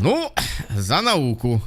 Ну, за науку.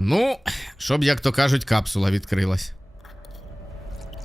Ну, щоб, як то кажуть, капсула відкрилась.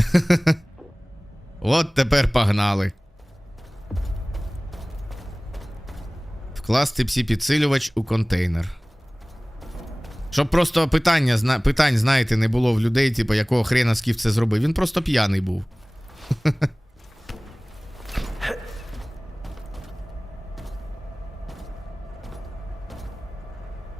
От тепер погнали. Вкласти псі-підсилювач у контейнер. Щоб просто питання, питань, знаєте, не було в людей, типу, якого хрена скіф це зробив. Він просто п'яний був.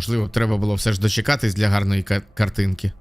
Можливо, треба було все ж дочекатись для гарної кар картинки.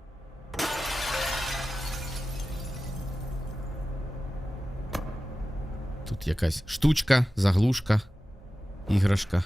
Тут якась штучка, заглушка, іграшка.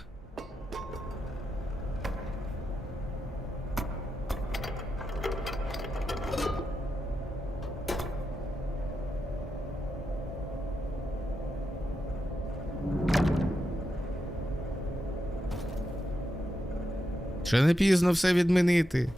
Ще не пізно все відмінити.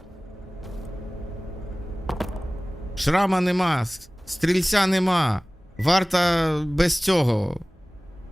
Шрама нема, стрільця нема. Варта без цього.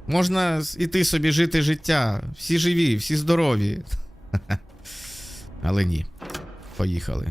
Можна іти собі жити життя. Всі живі, всі здорові. Але ні. Поїхали.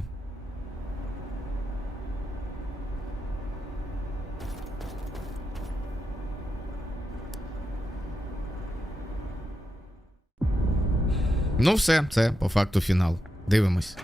Ну, все, це по факту фінал. Дивимось.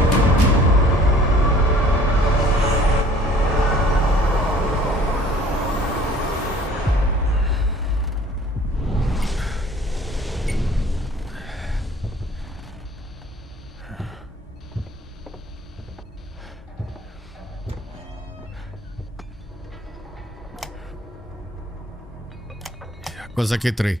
Козаки 3.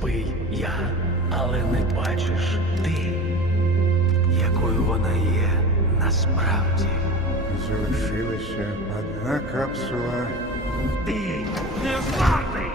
Сліпий я, але не бачиш ти, якою вона є насправді. Залишилася одна капсула. Ти не вартий!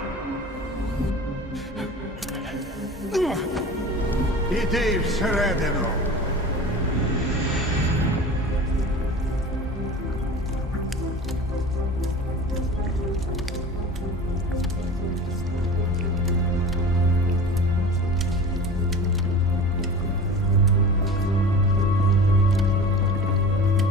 Іди всередину.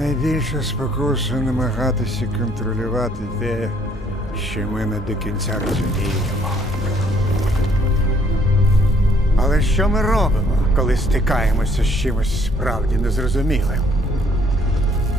Найбільша спокуса намагатися контролювати те, що ми не до кінця розуміємо. Але що ми робимо, коли стикаємося з чимось справді незрозумілим?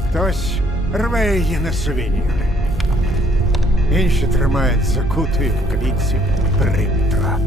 Хтось рве її на сувеніри. Інші тримають закутою в клітці периметра.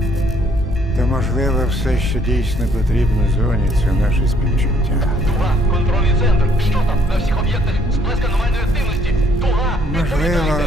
Та можливо, все, що дійсно потрібно зоні, це наше співчуття. Туга, контрольний центр. Що там? На всіх об'єктах сплеска аномальної активності. Туга, Можливо,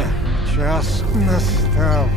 час настав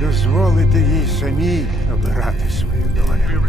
дозволити їй самій обирати свою долю.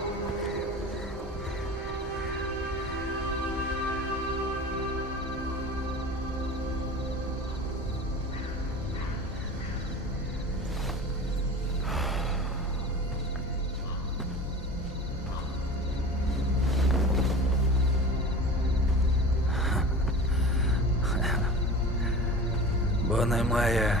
Немає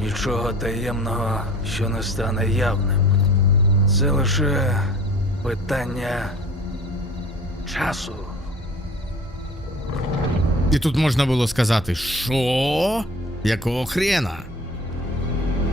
нічого таємного, що не стане явним. Це лише питання часу. І тут можна було сказати, що? Якого хрена?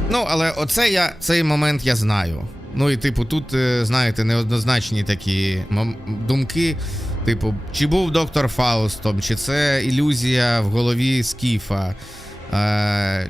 Ну, але оце я цей момент я знаю. Ну і типу, тут, е, знаєте, неоднозначні такі думки. Типу, чи був доктор Фаустом, чи це ілюзія в голові Скіфа,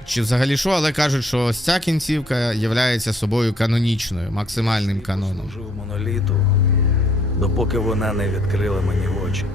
чи взагалі що, але кажуть, що ось ця кінцівка є собою канонічною, максимальним каноном. Служив моноліту, допоки вона не відкрила мені очі.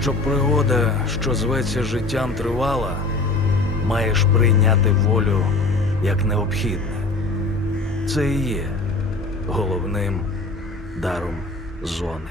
Щоб пригода, що зветься життям, тривала, маєш прийняти волю як необхідне. Це і є головним даром зони.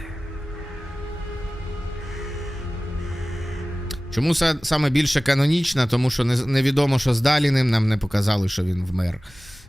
Чому са- саме більше канонічна? Тому що не- невідомо, що з Даліним нам не показали, що він вмер.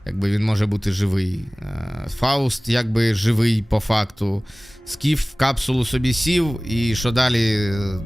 Якби він може бути живий. Е, Фауст, якби живий по факту. Скіф в капсулу собі сів, і що далі е,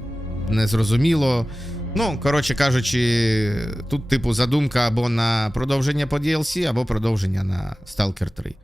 незрозуміло. Ну, коротше кажучи, тут, типу, задумка або на продовження по DLC, або продовження на Stalker 3.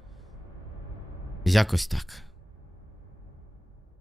Якось так.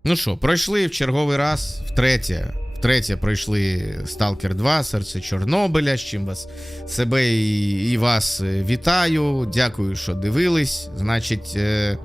Ну що, пройшли в черговий раз, втретє. Втретє пройшли Stalker 2, серце Чорнобиля, з чим вас себе і, і вас е, вітаю. Дякую, що дивились. Значить, е,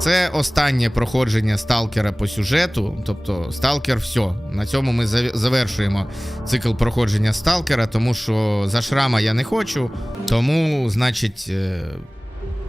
це останнє проходження Сталкера по сюжету. Тобто, Сталкер, все. На цьому ми завершуємо цикл проходження Сталкера, тому що за шрама я не хочу. Тому, значить, е,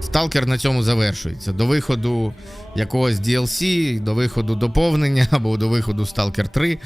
Сталкер на цьому завершується. До виходу якогось DLC, до виходу доповнення або до виходу Stalker 3.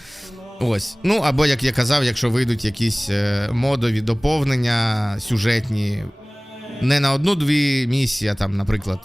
Ось. Ну, або, як я казав, якщо вийдуть якісь е, модові доповнення сюжетні, не на одну-дві місії, а там, наприклад,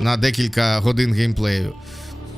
на декілька годин геймплею.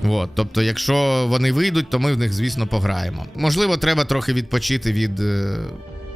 От, тобто, якщо вони вийдуть, то ми в них, звісно, пограємо. Можливо, треба трохи відпочити від е,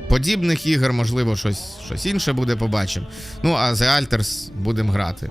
подібних ігор, можливо, щось, щось інше буде, побачимо. Ну, а The Alters будемо грати.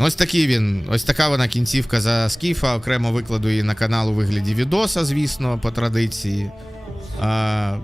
Ось такий він. Ось така вона кінцівка за Скіфа. Окремо викладу її на канал у вигляді відоса, звісно, по традиції. А,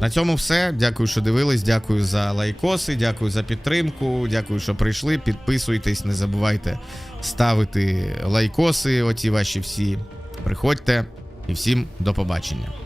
на цьому все. Дякую, що дивились. Дякую за лайкоси, дякую за підтримку. Дякую, що прийшли. Підписуйтесь, не забувайте ставити лайкоси. Оті ваші всі. Приходьте і всім до побачення.